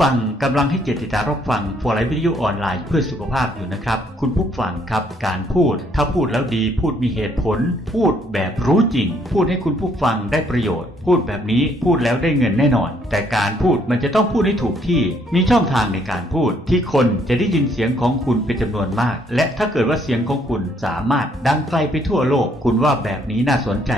ฟังกำลังให้เกียรติดตามรับฟังฟัวไลฟ์วิทยุออนไลน์เพื่อสุขภาพอยู่นะครับ คุณผู้ฟังครับการพูด ถ้าพูดแล้วดีพูดมีเหตุผล พูดแบบรู้จริง พูดให้คุณผู้ฟังได้ประโยชน์ พูดแบบนี้พูดแล้วได้เงินแน่นอน แต่การพูดมันจะต้องพูดให้ถูกที่ มีช่องทางในการพูด ที่คนจะได้ยินเสียงของคุณเป็นจำนวนมาก และถ้าเกิดว่าเสียงของคุณสามารถดังไกลไปทั่วโลก คุณว่าแบบนี้น่าสนใจ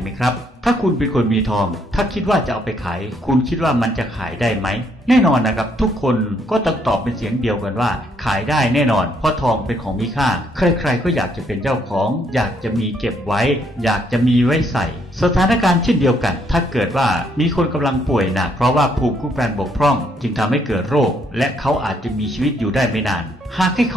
ไหมครับ ถ้าคุณเป็นคนมีทอง ถ้าคิดว่าจะเอาไปขาย คุณคิดว่ามันจะขายได้ไหม แน่นอนนะครับ ทุกคนก็ต้องตอบเป็นเสียงเดียวกันว่า ขายได้แน่นอน เพราะทองเป็นของมีค่า ใครๆก็อยากจะเป็นเจ้าของ อยากจะมีเก็บไว้ อยากจะมีไว้ใส่ สถานการณ์เช่นเดียวกัน ถ้าเกิดว่ามีคนกำลังป่วยหนักเพราะว่าภูมิคุ้มกันบกพร่อง จึงทำให้เกิดโรค และเขาอาจจะมีชีวิตอยู่ได้ไม่นานหากให้เข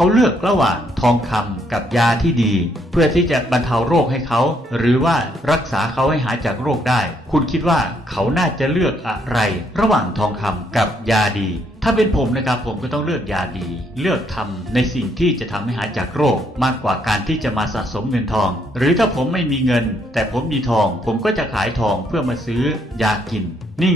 าเลือกระหว่างทองคำกับยาที่ดี เพื่อที่จะบรรเทาโรคให้เขา หรือว่ารักษาเขาให้หายจากโรคได้ คุณคิดว่าเขาน่าจะเลือกอะไร ระหว่างทองคำกับยาดี ถ้าเป็นผมนะครับผมก็ต้องเลือกยาดี เลือกทำในสิ่งที่จะทำให้หายจากโรค มากกว่าการที่จะมาสะสมเงินทอง หรือถ้าผมไม่มีเงิน แต่ผมมีทอง ผมก็จะขายทองเพื่อมาซื้อยากินนี่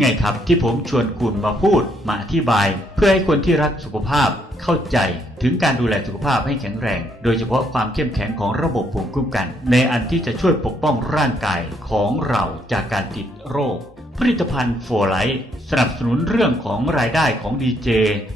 ไงครับที่ผมชวนคุณมาพูดมาอธิบาย เพื่อให้คนที่รักสุขภาพเข้าใจถึงการดูแลสุขภาพให้แข็งแรง โดยเฉพาะความเข้มแข็งของระบบภูมิคุ้มกัน ในอันที่จะช่วยปกป้องร่างกายของเราจากการติดโรค ผลิตภัณฑ์โฟไลท์สนับสนุนเรื่องของรายได้ของดีเจ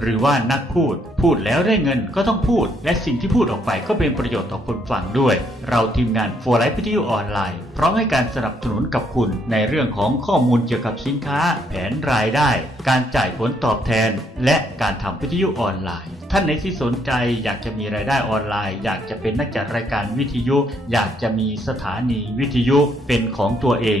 หรือว่านักพูด พูดแล้วได้เงินก็ต้องพูด และสิ่งที่พูดออกไปก็เป็นประโยชน์ต่อคนฟังด้วย เราทีมงานโฟไลท์วิทยุออนไลน์พร้อมให้การสนับสนุนกับคุณในเรื่องของข้อมูลเกี่ยวกับสินค้า แผนรายได้ การจ่ายผลตอบแทน และการทำวิทยุออนไลน์ ท่านไหนที่สนใจอยากจะมีรายได้ออนไลน์ อยากจะเป็นนักจัดรายการวิทยุ อยากจะมีสถานีวิทยุเป็นของตัวเอง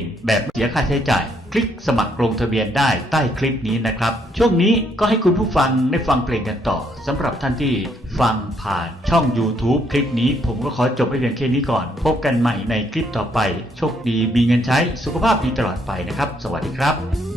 แบบไม่เสียค่าใช้จ่าย คลิกสมัครลงทะเบียนได้ใต้คลิปนี้นะครับ ช่วงนี้ก็ให้คุณผู้ฟังได้ฟังเพลงกันต่อสำหรับท่านที่ฟังผ่านช่อง YouTube คลิปนี้ ผมก็ขอจบไปเพียงแค่นี้ก่อน พบกันใหม่ในคลิปต่อไป โชคดีมีเงินใช้สุขภาพดีตลอดไปนะครับ สวัสดีครับ